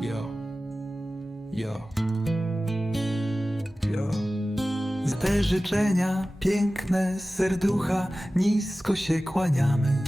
Yo. Yo. Yo. Za te życzenia piękne serducha nisko się kłaniamy.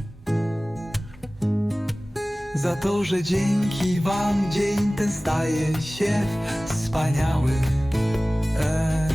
Za to, że dzięki wam dzień ten staje się wspaniały. E.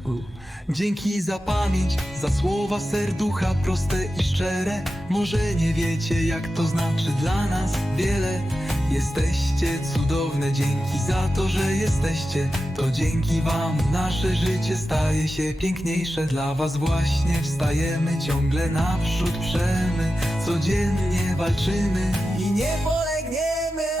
Dzięki za pamięć, za słowa serducha proste i szczere. Może nie wiecie, jak to znaczy dla nas wiele. Jesteście cudowne, dzięki za to, że jesteście. To dzięki wam nasze życie staje się piękniejsze. Dla was właśnie wstajemy, ciągle naprzód przemy. Codziennie walczymy i nie polegniemy.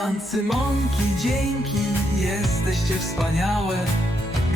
Ancymonki, dzięki, jesteście wspaniałe.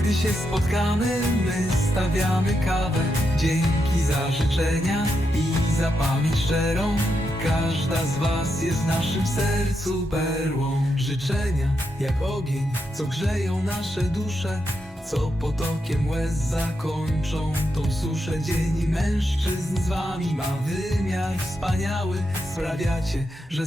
Gdy się spotkamy, my stawiamy kawę. Dzięki za życzenia i za pamięć szczerą. Każda z was jest w naszym sercu perłą. Życzenia jak ogień, co grzeją nasze dusze. Co potokiem łez zakończą tą suszę Dzień mężczyzn z wami ma wymiar wspaniały Sprawiacie, że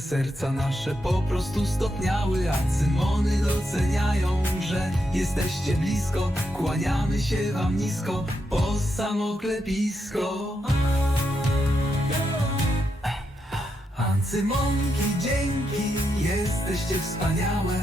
serca nasze po prostu stopniały A cymony doceniają, że jesteście blisko Kłaniamy się wam nisko po samoklepisko Ancymonki, dzięki, jesteście wspaniałe.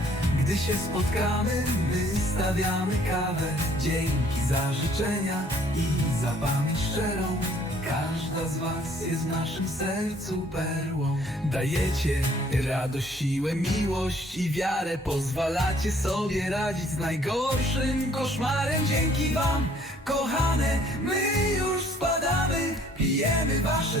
Gdy się spotkamy, my stawiamy kawę. Dzięki za życzenia i za pamięć szczerą. Każda z was jest w naszym sercu perłą. Dajecie radość, siłę, miłość i wiarę. Pozwalacie sobie radzić z najgorszym koszmarem. Dzięki wam, kochane, my już spadamy Pijemy wasze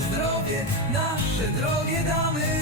zdrowie, nasze drogie damy.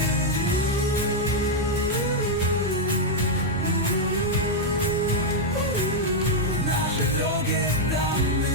Nasze drogie damy.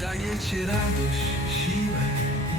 Dajecie radość, siłę,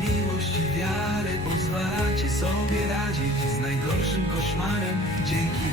miłość i wiarę Pozwalacie sobie radzić z najgorszym koszmarem. Dzięki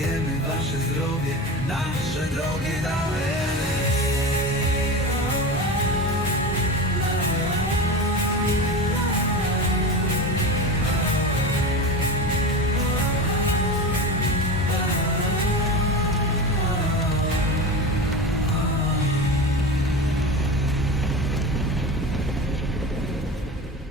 Pijemy wasze zdrowie, nasze drogie damy